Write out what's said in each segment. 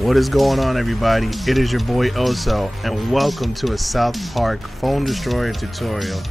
What is going on, everybody? It is your boy Oso, and welcome to a South Park Phone Destroyer tutorial.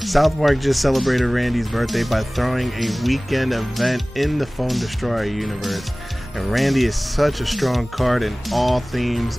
South Park just celebrated Randy's birthday by throwing a weekend event in the Phone Destroyer universe. And Randy is such a strong card in all themes,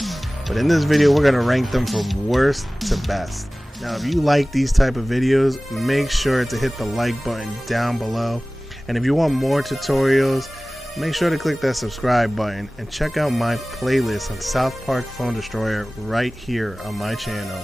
but in this video we're going to rank them from worst to best. Now if you like these type of videos, make sure to hit the like button down below. And if you want more tutorials, make sure to click that subscribe button and check out my playlist on South Park Phone Destroyer right here on my channel.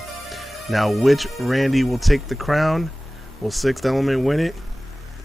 Now, which Randy will take the crown? Will Sixth Element win it?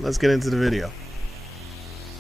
Let's get into the video.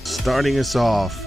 Starting us off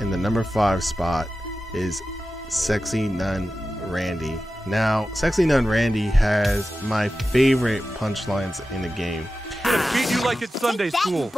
in the number 5 spot is Sexy Nun Randy. Now, Sexy Nun Randy has my favorite punchlines in the game. I'm gonna beat you like it's Sunday school.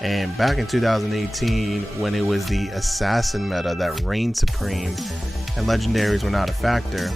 And back in 2018, when it was the assassin meta that reigned supreme and legendaries were not a factor,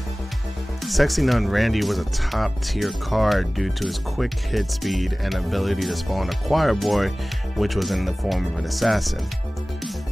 Sexy Nun Randy was a top tier card due to his quick hit speed and ability to spawn a choir boy, which was in the form of an assassin.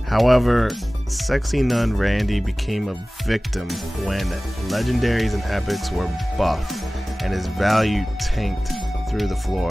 However, Sexy Nun Randy became a victim when legendaries and epics were buffed and his value tanked through the floor.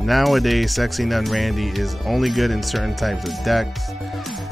Nowadays, Sexy Nun Randy is only good in certain types of decks.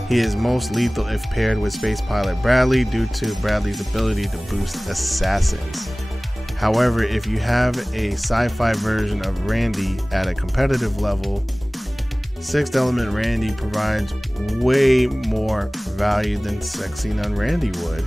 He is most lethal if paired with Space Pilot Bradley due to Bradley's ability to boost assassins. However, if you have a sci fi version of Randy at a competitive level, Sixth Element Randy provides way more value than Sexy Nun Randy would.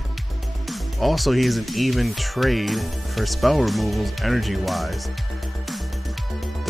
Also, he is an even trade for spell removals energy wise.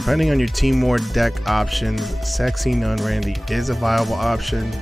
Depending on your team war deck options, Sexy Nun Randy is a viable option.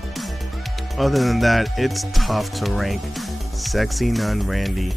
Other than that, it's tough to rank Sexy Nun Randy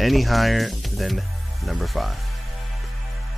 any higher than number 5.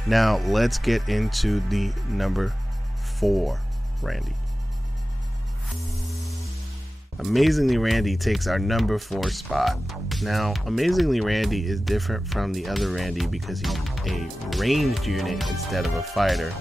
Now, let's get into the number 4 Randy. Amazingly Randy takes our number 4 spot. Now, Amazingly Randy is different from the other Randy because he's a ranged unit instead of a fighter.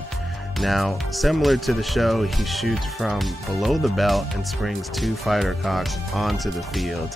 Now, similar to the show, he shoots from below the belt and springs two fighter cocks onto the field.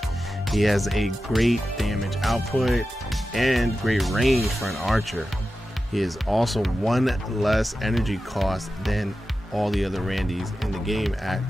He has a great damage output and great range for an archer. He is also one less energy cost than all the other Randys in the game at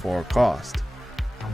4 cost.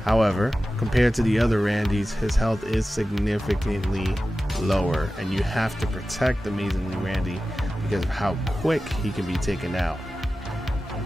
However, compared to the other Randys, his health is significantly lower, and you have to protect Amazingly Randy because of how quick he can be taken out.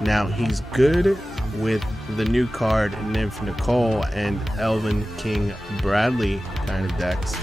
Now, he's good with the new card Nymph Nicole and Elven King Bradley kind of decks.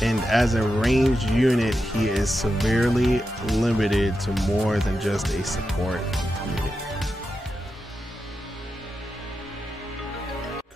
And as a ranged unit, he is severely limited to more than just a support unit.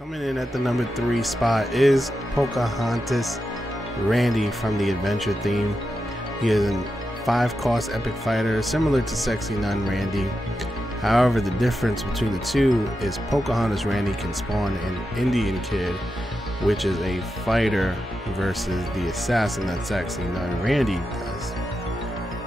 Coming in at the number three spot is Pocahontas Randy from the adventure theme. He is a five cost epic fighter similar to Sexy Nun Randy. However, the difference between the two is Pocahontas Randy can spawn an Indian Kid, which is a fighter, versus the assassin that Sexy Nun Randy does.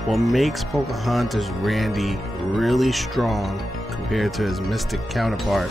What makes Pocahontas Randy really strong compared to his Mystic counterpart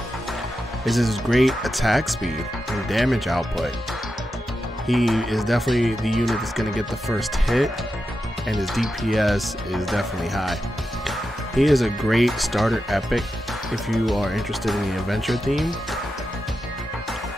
is his great attack speed and damage output. He is definitely the unit that's going to get the first hit, and his DPS is definitely high. He is a great starter epic if you are interested in the adventure theme.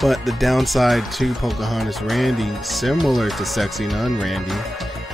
But the downside to Pocahontas Randy, similar to Sexy Nun Randy,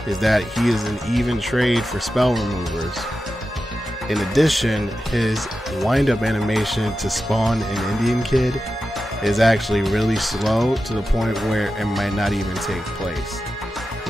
is that he is an even trade for spell removers. In addition, his wind up animation to spawn an Indian kid is actually really slow to the point where it might not even take place.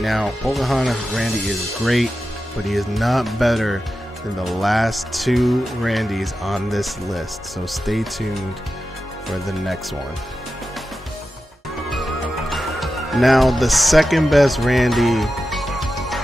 Now, Pocahontas Randy is great, but he is not better than the last two Randys on this list, so stay tuned for the next one. Now, the second best Randy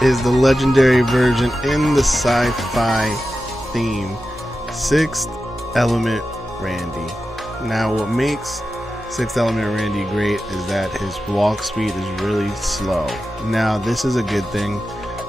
is the legendary version in the sci fi theme Sixth Element Randy. Now, what makes Sixth Element Randy great is that his walk speed is really slow. Now, this is a good thing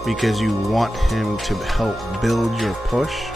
because you want him to help build your push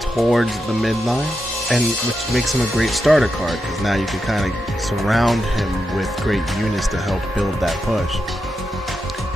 towards the midline and which makes him a great starter card because now you can kind of surround him with great units to help build that push.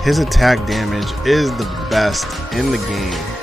His attack damage is the best in the game,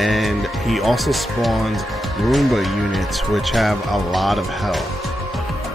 and he also spawns Roomba units which have a lot of health.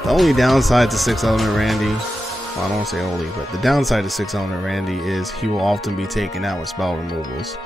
The only downside to 6 Element Randy, well, I don't want to say only, but the downside to 6 Element Randy is he will often be taken out with spell removals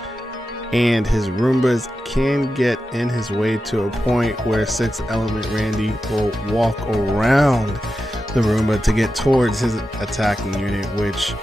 and his Roombas can get in his way to a point where 6 element Randy will walk around the Roomba to get towards his attacking unit, which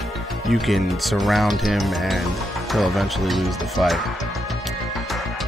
you can surround him and he'll eventually lose the fight.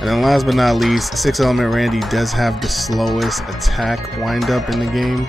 And then last but not least, 6 element Randy does have the slowest attack windup in the game.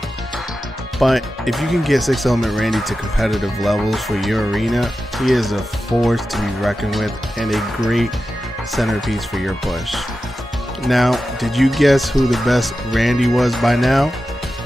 But if you can get 6 element Randy to competitive levels for your arena, he is a force to be reckoned with and a great centerpiece for your push. Now, did you guess who the best Randy was by now?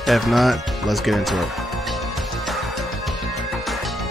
If not, let's get into it.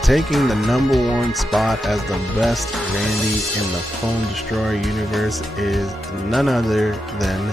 Taking the number one spot as the best Randy in the Phone Destroyer universe is none other than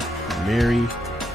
Mary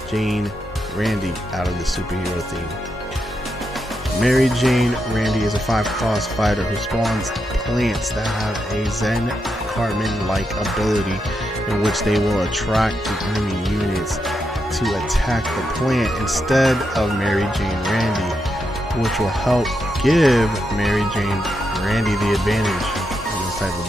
Jane Randy out of the superhero theme. Mary Jane Randy is a 5 cost fighter who spawns plants that have a Zen Cartman like ability in which they will attract the enemy units to attack the plant instead of Mary Jane Randy, which will help give Mary Jane Randy the advantage in this type of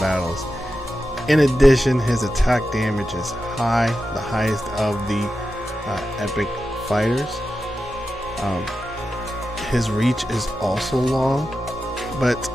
battles. In addition, his attack damage is high, the highest of the uh, epic fighters. Um, his reach is also long, but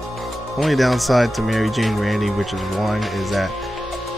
only downside to Mary Jane Randy, which is one, is that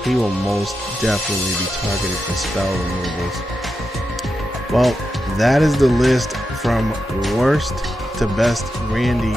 he will most definitely be targeted for spell removals. Well, that is the list from worst to best Randy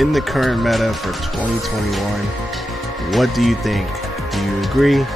in the current meta for 2021. What do you think? Do you agree?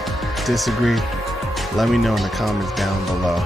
Disagree? Let me know in the comments down below.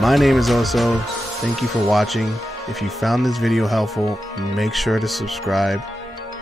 My name is Oso. Thank you for watching. If you found this video helpful, make sure to subscribe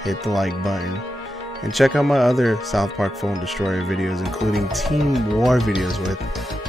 hit the like button, and check out my other South Park Phone Destroyer videos, including Team War videos with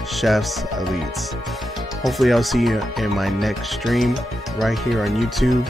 Chefs Elites. Hopefully, I'll see you in my next stream right here on YouTube.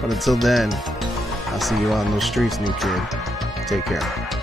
But until then, I'll see you out in the streets, new kid. Take care.